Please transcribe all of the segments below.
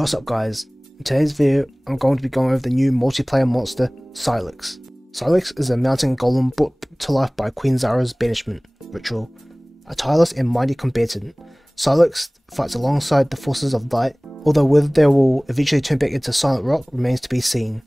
What's up guys, in today's video I'm going to be going over the new multiplayer monster Silex. Silex is a mountain golem brought to life by Queen Zara's banishment ritual. A tireless and mighty combatant, Silex fights alongside the forces of light, although whether they will eventually turn back into Silent Rock remains to be seen.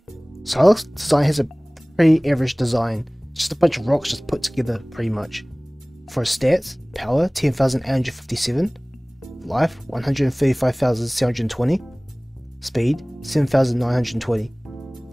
Silex's design has a pretty average design, just a bunch of rocks just put together pretty much. For his stats, power 10,857, life 135,720, speed 7,920.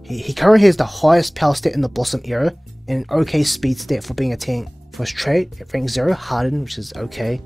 He, he currently has the highest power stat in the Blossom era and an okay speed stat for being a tank. For his trait, at rank 0, Harden, which is okay.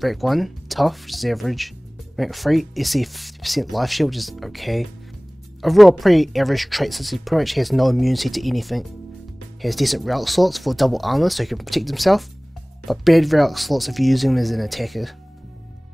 Rank 1, Tough, which is average. Rank 3, SC 50% life shield, which is okay. Overall, pretty average trait since he pretty much has no immunity to anything. He has decent relic slots for double armor so he can protect himself, but bad relic slots if you're using him as an attacker.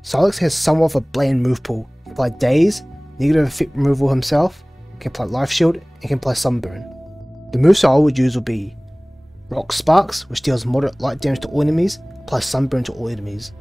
Silex has somewhat of a bland move pool. He can apply Daze, negative effect removal himself, can play Life Shield, and can play Sunburn. The moves I would use will be Rock Sparks, which deals moderate light damage to all enemies, plus Sunburn to all enemies.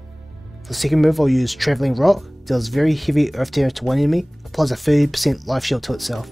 For the second move I'll use Travelling Rock, deals very heavy earth damage to one enemy, applies a 30% life shield to itself.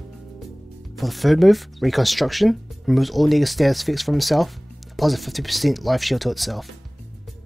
For the third move, Reconstruction, removes all negative status effects from himself, applies a 50% life shield to itself.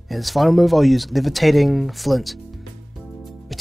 And his final move I'll use Levitating Flint,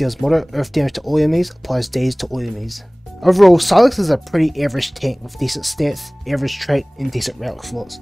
deals moderate earth damage to all enemies, applies daze to all enemies. Overall, Silex is a pretty average tank with decent stats, average trait, and decent relic slots.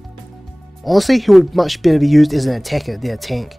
Honestly, he would much better be used as an attacker than a tank.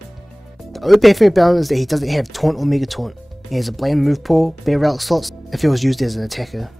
The only bad thing about him is that he doesn't have taunt or mega taunt. He has a bland move pool, bare relic slots if he was used as an attacker.